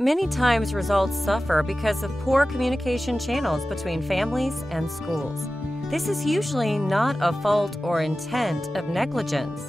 Many times results suffer because of poor communication channels between families and schools. This is usually not a fault or intent of negligence,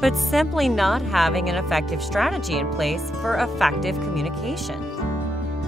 but simply not having an effective strategy in place for effective communication.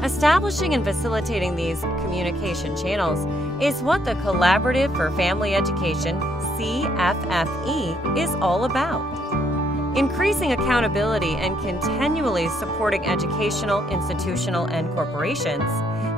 Establishing and facilitating these communication channels is what the Collaborative for Family Education CFFE is all about. Increasing accountability and continually supporting educational, institutional, and corporations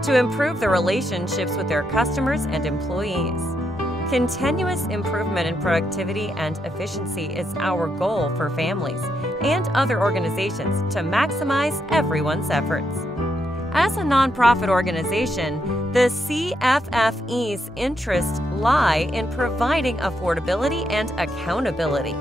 to improve the relationships with their customers and employees. Continuous improvement in productivity and efficiency is our goal for families and other organizations to maximize everyone's efforts. As a nonprofit organization, the CFFE's interests lie in providing affordability and accountability.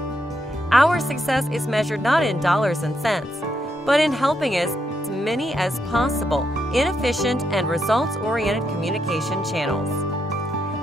Our success is measured not in dollars and cents, but in helping as many as possible in efficient and results oriented communication channels.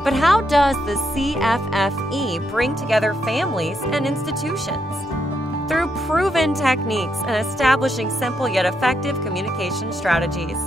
But how does the CFFE bring together families and institutions? Through proven techniques and establishing simple yet effective communication strategies.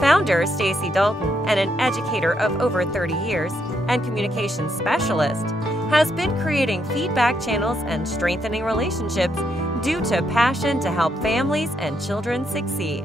Founder Stacy Dalton, and an educator of over 30 years and communications specialist, has been creating feedback channels and strengthening relationships due to passion to help families and children succeed.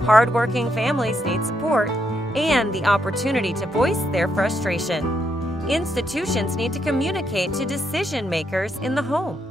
Hardworking families need support and the opportunity to voice their frustration. Institutions need to communicate to decision makers in the home.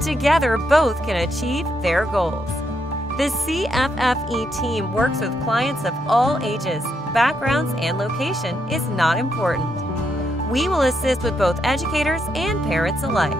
Together, both can achieve their goals. The CFFE team works with clients of all ages, backgrounds, and location is not important. We will assist with both educators and parents alike.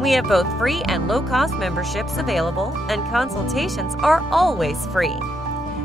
We have both free and low cost memberships available, and consultations are always free.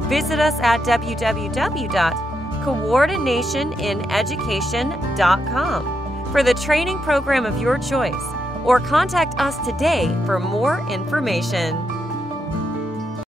Visit us at www.coordinationineducation.com for the training program of your choice, or contact us today for more information.